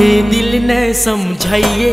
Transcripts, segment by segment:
राधे दिल ने समझाइए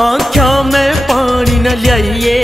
आख्या में पानी न लियाइए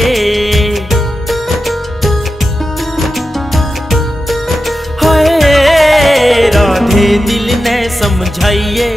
हाय, राधे दिल ने समझाइए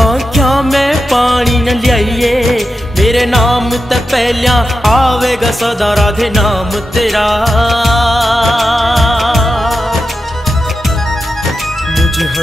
आख्या में पानी न लियाइए मेरे नाम ते पहलिया आवेगा सदा, राधे नाम तेरा।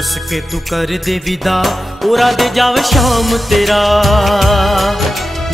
हंस के तू कर दे विदा। उरा दे जावे शाम तेरा।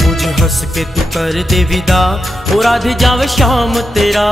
मुझे हंस के तू कर दे विदा। उरा दे जावे शाम तेरा।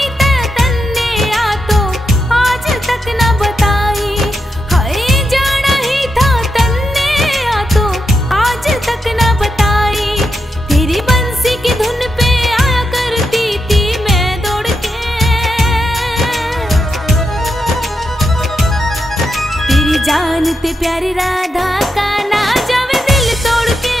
प्यारी राधा का ना जावे दिल तोड़ के।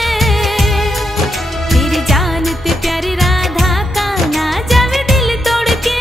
तेरी जान ते प्यारी राधा का ना जावे दिल तोड़ के।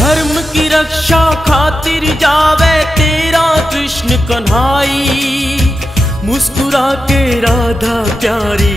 धर्म की रक्षा खातिर जावे तेरा कृष्ण कन्हाई। मुस्कुरा के राधा प्यारी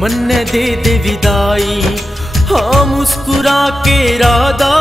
मन ने दे दे विदाई। हाँ मुस्कुरा के राधा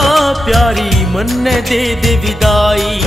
प्यारी मन ने दे दे विदाई।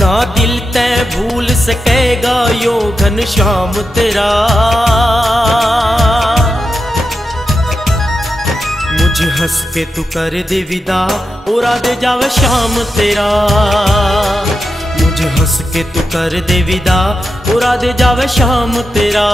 ना दिल तय भूल सकेगा यो घन श्याम तेरा। मुझे हंस के तू कर दे विदा, ओ राधे जावे शाम तेरा। मुझे हंस के तू कर दे विदा, ओ राधे जावे शाम तेरा।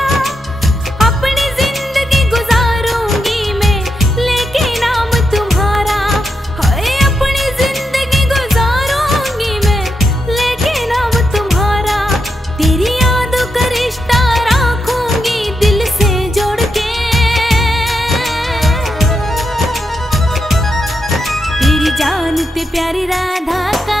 तेरी प्यारी राधा का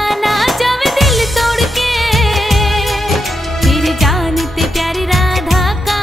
जावे दिल तोड़ के। तेरी जान प्यारी राधा का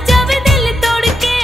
जावे दिल तोड़ के।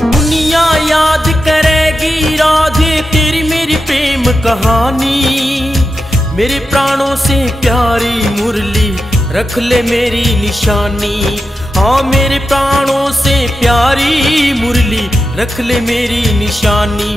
दुनिया याद करेगी राधे, तेरी मेरी प्रेम कहानी। मेरे प्राणों से प्यारी मुरली, रख ले मेरी निशानी। हाँ मेरे प्राणों से प्यारी मुरली, रख ले मेरी निशानी।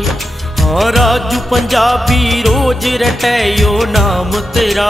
हाँ राजू पंजाबी रोज रटे यो नाम तेरा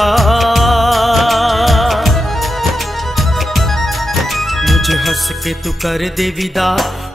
मुझे हंस के तू कर दे विदा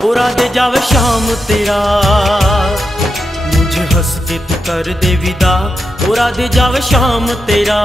ओ राधे जावे शाम तेरा मुझे हंस के तू कर दे विदा ओ राधे जावे शाम तेरा